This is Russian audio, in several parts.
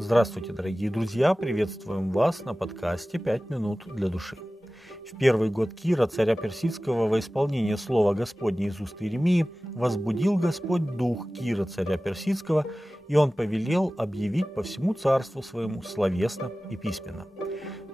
Здравствуйте, дорогие друзья! Приветствуем вас на подкасте «Пять минут для души». В первый год Кира, царя Персидского, во исполнение слова Господня из уст Иеремии, возбудил Господь дух Кира, царя Персидского, и он повелел объявить по всему царству своему словесно и письменно.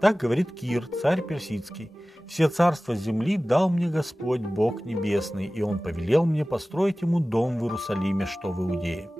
Так говорит Кир, царь Персидский, «Все царства земли дал мне Господь, Бог Небесный, и Он повелел мне построить Ему дом в Иерусалиме, что в Иудее.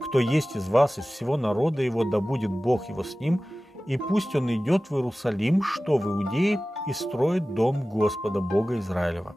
Кто есть из вас, из всего народа его, да будет Бог его с ним, и пусть он идет в Иерусалим, что в Иудее, и строит дом Господа, Бога Израилева,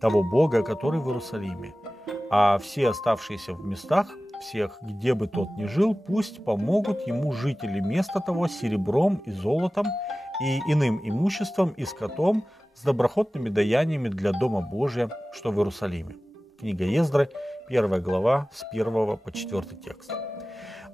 того Бога, который в Иерусалиме. А все оставшиеся в местах, всех, где бы тот ни жил, пусть помогут ему жители места того серебром и золотом, и иным имуществом и скотом с доброходными даяниями для Дома Божия, что в Иерусалиме. Книга Ездры, 1 глава, с 1 по 4 текст.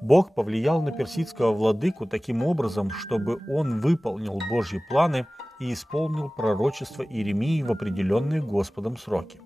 Бог повлиял на персидского владыку таким образом, чтобы он выполнил Божьи планы и исполнил пророчество Иеремии в определенные Господом сроки.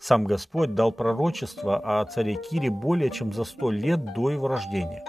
Сам Господь дал пророчество о царе Кире более чем за сто лет до его рождения.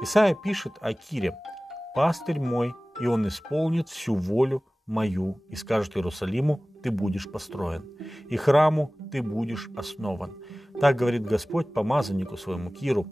Исаия пишет о Кире «Пастырь мой, и он исполнит всю волю мою, и скажет Иерусалиму, ты будешь построен, и храму ты будешь основан. Так говорит Господь помазаннику своему Киру,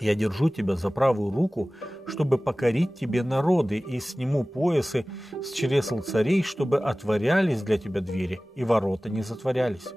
я держу тебя за правую руку, чтобы покорить тебе народы, и сниму поясы с чресл царей, чтобы отворялись для тебя двери, и ворота не затворялись.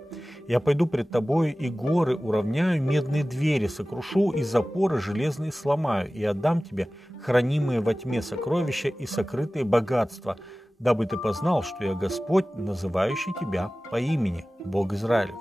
Я пойду пред тобою, и горы уравняю, медные двери сокрушу, и запоры железные сломаю, и отдам тебе хранимые во тьме сокровища и сокрытые богатства, дабы ты познал, что я Господь, называющий тебя по имени, Бог Израилев.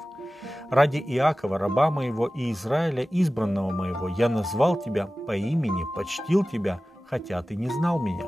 Ради Иакова, раба моего, и Израиля, избранного моего, я назвал тебя по имени, почтил тебя, хотя ты не знал меня.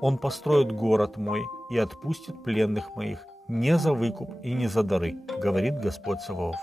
Он построит город мой и отпустит пленных моих, не за выкуп и не за дары, говорит Господь Саваоф.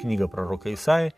Книга пророка Исаи,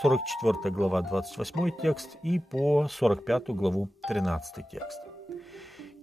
44 глава, 28 текст и по 45 главу, 13 текст.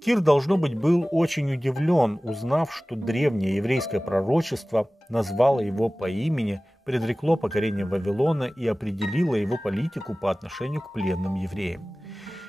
Кир, должно быть, был очень удивлен, узнав, что древнее еврейское пророчество назвало его по имени, предрекло покорение Вавилона и определило его политику по отношению к пленным евреям.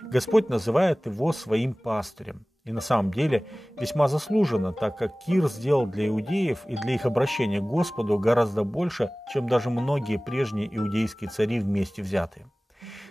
Господь называет его своим пастырем. И на самом деле весьма заслуженно, так как Кир сделал для иудеев и для их обращения к Господу гораздо больше, чем даже многие прежние иудейские цари вместе взятые.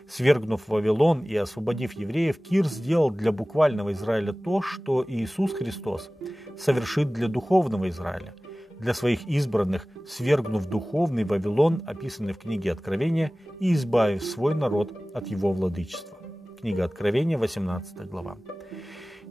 Свергнув Вавилон и освободив евреев, Кир сделал для буквального Израиля то, что Иисус Христос совершит для духовного Израиля, для своих избранных, свергнув духовный Вавилон, описанный в книге Откровения, и избавив свой народ от его владычества. Книга Откровения, 18 глава.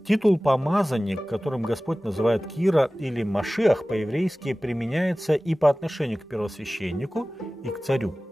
Титул «помазанник», которым Господь называет Кира или Машиах по-еврейски, применяется и по отношению к первосвященнику, и к царю –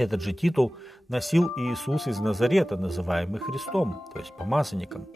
этот же титул носил Иисус из Назарета, называемый Христом, то есть помазанником.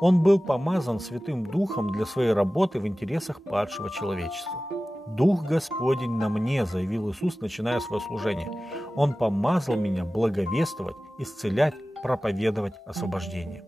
Он был помазан Святым Духом для своей работы в интересах падшего человечества. «Дух Господень на мне», – заявил Иисус, начиная свое служение. «Он помазал меня благовествовать, исцелять, проповедовать освобождение».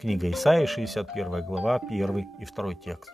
Книга Исаии, 61 глава, 1 и 2 текст.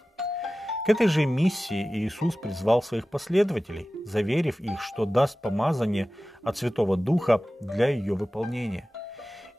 К этой же миссии Иисус призвал своих последователей, заверив их, что даст помазание от Святого Духа для ее выполнения.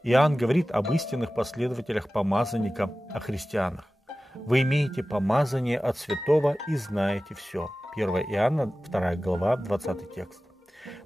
Иоанн говорит об истинных последователях помазанника, о христианах. «Вы имеете помазание от святого и знаете все». 1 Иоанна, 2 глава, 20 текст.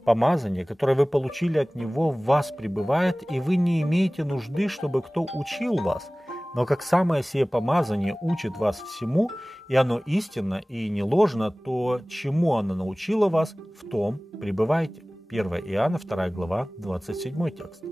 Помазание, которое вы получили от Него, в вас пребывает, и вы не имеете нужды, чтобы кто учил вас – но как самое сие помазание учит вас всему, и оно истинно и не ложно, то чему оно научило вас, в том пребывайте. 1 Иоанна, 2 глава, 27 текст.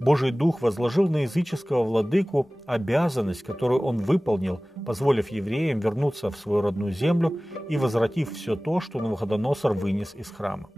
Божий Дух возложил на языческого владыку обязанность, которую он выполнил, позволив евреям вернуться в свою родную землю и возвратив все то, что Навуходоносор вынес из храма.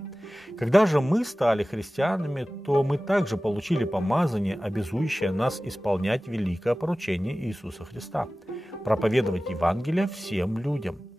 Когда же мы стали христианами, то мы также получили помазание, обязующее нас исполнять великое поручение Иисуса Христа – проповедовать Евангелие всем людям –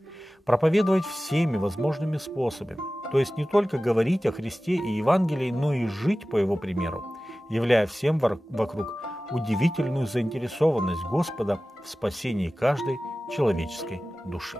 проповедовать всеми возможными способами, то есть не только говорить о Христе и Евангелии, но и жить по Его примеру, являя всем вокруг удивительную заинтересованность Господа в спасении каждой человеческой души.